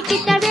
etiquetar